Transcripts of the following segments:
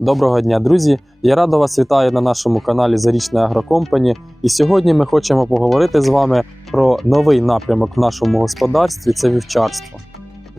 Доброго дня, друзі! Я радо вас вітаю на нашому каналі Зарічна Агрокомпані. І сьогодні ми хочемо поговорити з вами про новий напрямок в нашому господарстві це вівчарство.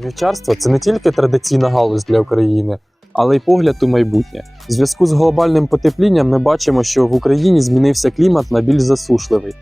Вівчарство це не тільки традиційна галузь для України, але й погляд у майбутнє. В зв'язку з глобальним потеплінням ми бачимо, що в Україні змінився клімат на більш засушливий.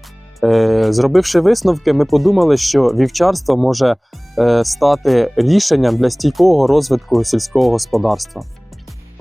Е, Зробивши висновки, ми подумали, що вівчарство може е, стати рішенням для стійкого розвитку сільського господарства.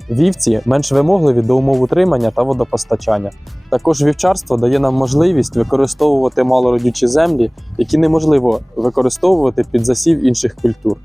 Вівці менш вимогливі до умов утримання та водопостачання. Також вівчарство дає нам можливість використовувати малородючі землі, які неможливо використовувати під засів інших культур.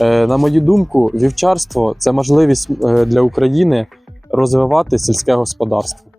Е, на мою думку, вівчарство це можливість для України розвивати сільське господарство.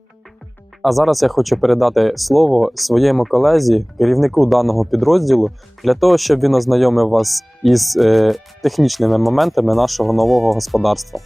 А зараз я хочу передати слово своєму колезі, керівнику даного підрозділу, для того, щоб він ознайомив вас із е, технічними моментами нашого нового господарства.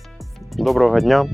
Доброго дня!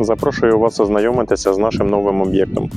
Запрошую вас ознайомитися з нашим новим об'єктом.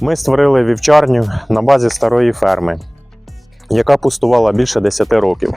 Ми створили вівчарню на базі старої ферми, яка пустувала більше 10 років.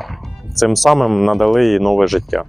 Цим самим надали їй нове життя.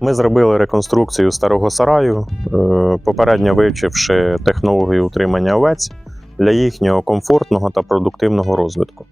Ми зробили реконструкцію старого сараю, е, попередньо вивчивши технологію утримання овець для їхнього комфортного та продуктивного розвитку.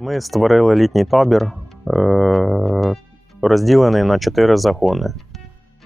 Ми створили літній табір, е, розділений на чотири загони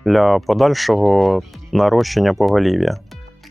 для подальшого нарощення поголів'я.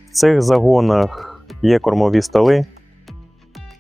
В цих загонах є кормові столи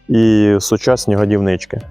і сучасні годівнички.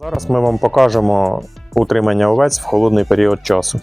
Зараз ми вам покажемо утримання овець в холодний період часу.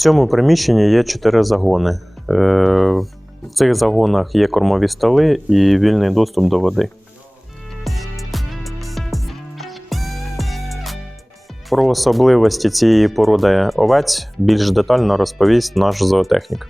Цьому приміщенні є чотири загони. Е, В цих загонах є кормові столи і вільний доступ до води. Про особливості цієї породи овець більш детально розповість наш зоотехнік.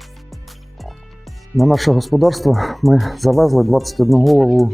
На наше господарство ми завезли 21 голову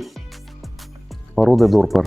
породи Дорпер.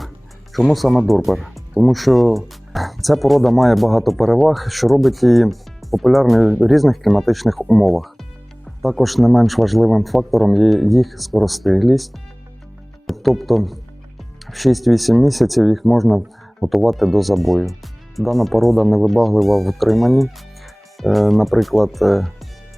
Чому саме Дорпер? Тому що ця порода має багато переваг, що робить її популярною в різних кліматичних умовах. Також не менш важливим фактором є їх скоростиглість. Тобто в 6-8 місяців їх можна готувати до забою. Дана порода невибаглива в утриманні. Е, Наприклад, е,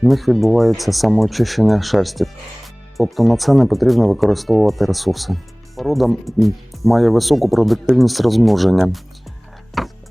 в них відбувається самоочищення шерсті. Тобто на це не потрібно використовувати ресурси. Порода має високу продуктивність розмноження.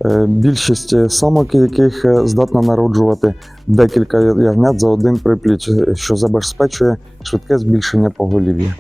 Е, Більшість е, самок, яких е, здатна народжувати декілька ягнят за один припліт, е, що забезпечує швидке збільшення поголів'я.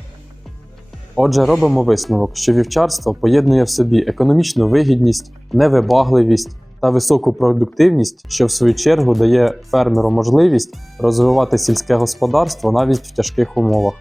Отже, робимо висновок, що вівчарство поєднує в собі економічну вигідність, невибагливість та високу продуктивність, що в свою чергу дає фермеру можливість розвивати сільське господарство навіть в тяжких умовах.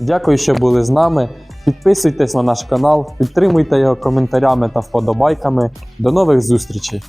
Дякую, що були з нами. Підписуйтесь на наш канал, підтримуйте його коментарями та вподобайками. До нових зустрічей!